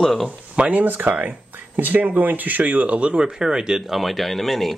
Hello, my name is Kai, and today I'm going to show you a little repair I did on my Diana Mini.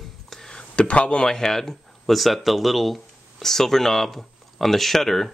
The problem I had was that the little silver knob on the shutter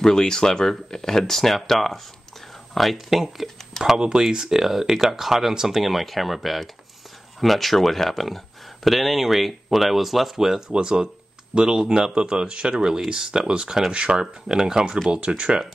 release lever had snapped off. I think probably uh, it got caught on something in my camera bag. I'm not sure what happened. But at any rate, what I was left with was a little nub of a shutter release that was kind of sharp and uncomfortable to trip.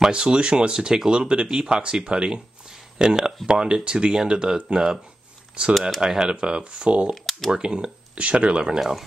My solution was to take a little bit of epoxy putty and bond it to the end of the nub so that I had a full working shutter lever now.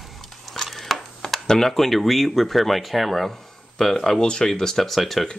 I'm not going to re-repair my camera, but I will show you the steps I took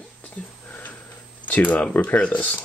to uh, repair this.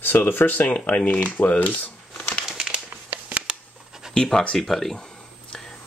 So the first thing I need was epoxy putty.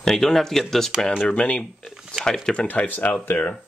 Now you don't have to get this brand. There are many type, different types out there.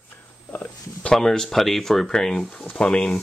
Plumber's putty for repairing plumbing,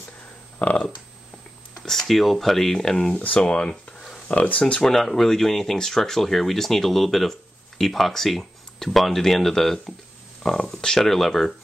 uh, steel putty, and so on. Uh, since we're not really doing anything structural here, we just need a little bit of epoxy to bond to the end of the uh, shutter lever.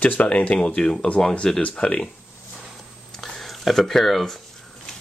Just about anything will do as long as it is putty. I have a pair of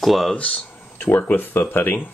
gloves to work with the putty,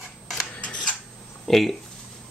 a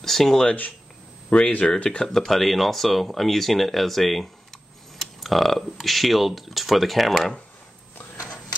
single edge razor to cut the putty, and also I'm using it as a uh, shield for the camera,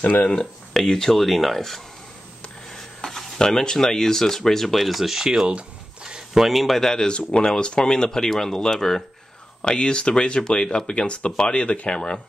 and then a utility knife. Now I mentioned that I use this razor blade as a shield. What I mean by that is when I was forming the putty around the lever, I used the razor blade up against the body of the camera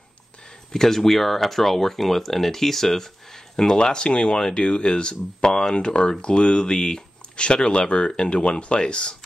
because we are, after all, working with an adhesive. And the last thing we want to do is bond or glue the shutter lever into one place.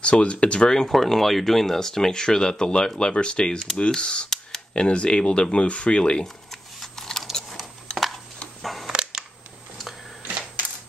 So it's very important while you're doing this to make sure that the lever stays loose and is able to move freely.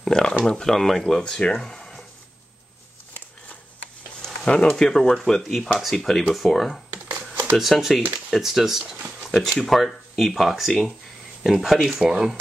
Now I'm going to put on my gloves here. I don't know if you ever worked with epoxy putty before, but essentially it's just a two-part epoxy in putty form.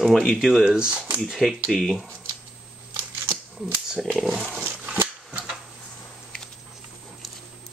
And what you do is you take the let's see,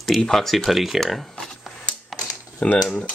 the epoxy putty here, and then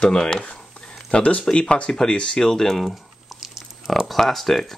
the knife. Now this epoxy putty is sealed in uh, plastic.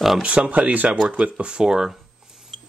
Um, some putties I've worked with before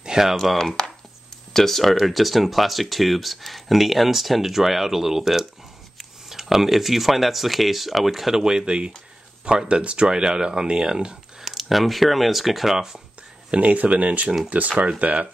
have um, just are, are, just in plastic tubes, and the ends tend to dry out a little bit. Um, if you find that's the case, I would cut away the part that's dried out on the end. Um, here I'm just going to cut off an eighth of an inch and discard that.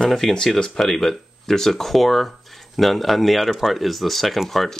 I don't know if you can see this putty, but there's a core, and then on the outer part is the second part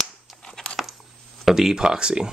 of the epoxy.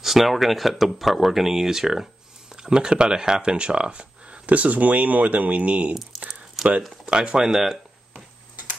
So now we're going to cut the part we're going to use here. I'm going to cut about a half inch off. This is way more than we need, but I find that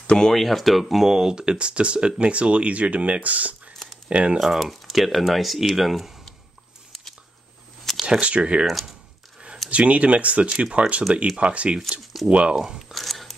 the more you have to mold, it's just it makes it a little easier to mix and um, get a nice even texture here. Because you need to mix the two parts of the epoxy well.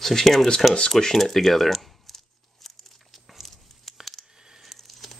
So here I'm just kind of squishing it together.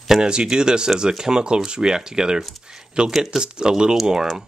And as you do this, as the chemicals react together, it'll get just a little warm.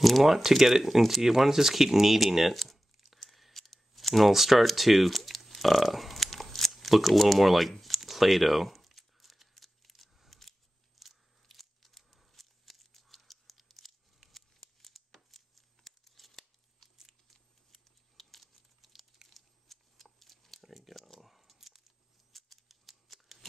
You want to get it into, you want to just keep kneading it. And it'll start to uh, look a little more like Play-Doh.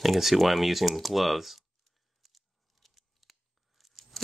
You can see why I'm using the gloves.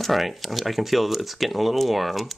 Alright, I can feel it's getting a little warm.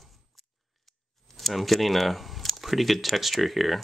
I'm getting a pretty good texture here.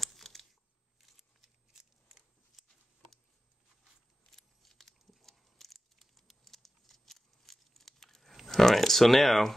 Alright, so now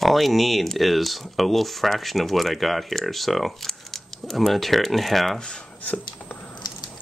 all I need is a little fraction of what I got here. So I'm going to tear it in half, set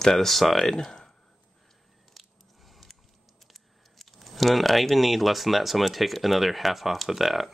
that aside. And then I even need less than that, so I'm going to take another half off of that.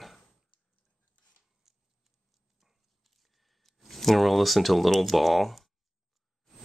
I'm going to roll this into a little ball.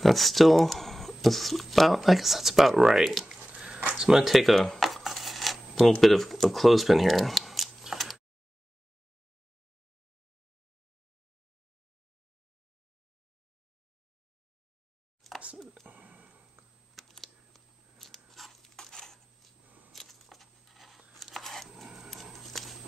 That's still, about, I guess that's about right. So I'm going to take a little bit of, of clothespin here.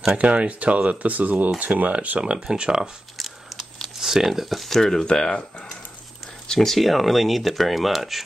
I can already tell that this is a little too much, so I'm going to pinch off, say, a third of that. So you can see I don't really need that very much.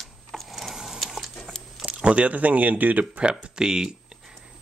Well, the other thing you can do to prep the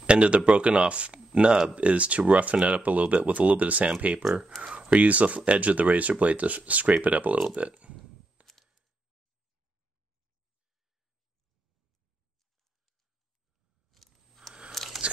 end of the broken off nub is to roughen it up a little bit with a little bit of sandpaper or use the edge of the razor blade to scrape it up a little bit.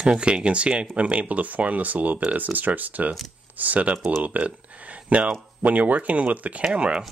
Okay, you can see I'm able to form this a little bit as it starts to set up a little bit. Now, when you're working with the camera,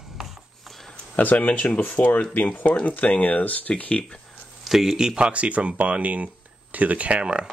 as I mentioned before, the important thing is to keep the epoxy from bonding to the camera.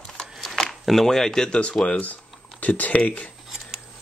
And the way I did this was to take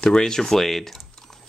the razor blade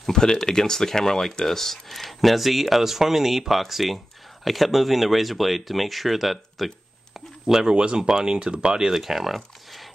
and put it against the camera like this. And as the, I was forming the epoxy, I kept moving the razor blade to make sure that the lever wasn't bonding to the body of the camera.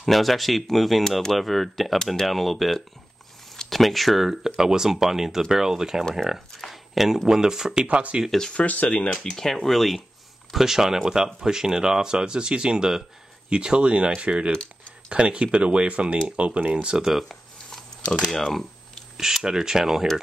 And I was actually moving the lever up and down a little bit to make sure I wasn't bonding the barrel of the camera here. And when the epoxy is first setting up, you can't really push on it without pushing it off. So I was just using the utility knife here to kind of keep it away from the openings of the of the um, shutter channel here.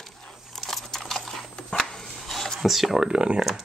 Let's see how we're doing here.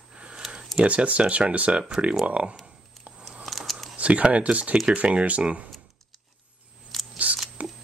Yes, that's starting to set up pretty well. So you kind of just take your fingers and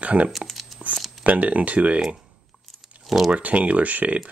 kind of bend it into a little rectangular shape.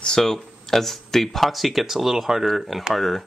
So as the epoxy gets a little harder and harder,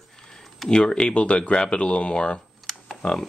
you're able to grab it a little more. Um,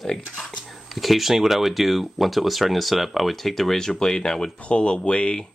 occasionally what I would do once it was starting to set up, I would take the razor blade and I would pull away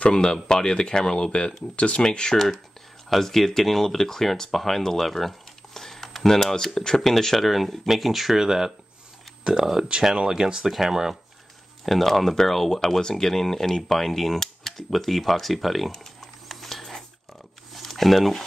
from the body of the camera a little bit just to make sure I was getting a little bit of clearance behind the lever. And then I was tripping the shutter and making sure that the uh, channel against the camera and the, on the barrel I wasn't getting any binding with the epoxy putty. And then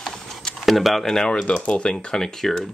in about an hour, the whole thing kind of cured.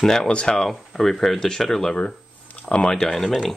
And that was how I repaired the shutter lever on my Diana Mini.